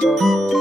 Música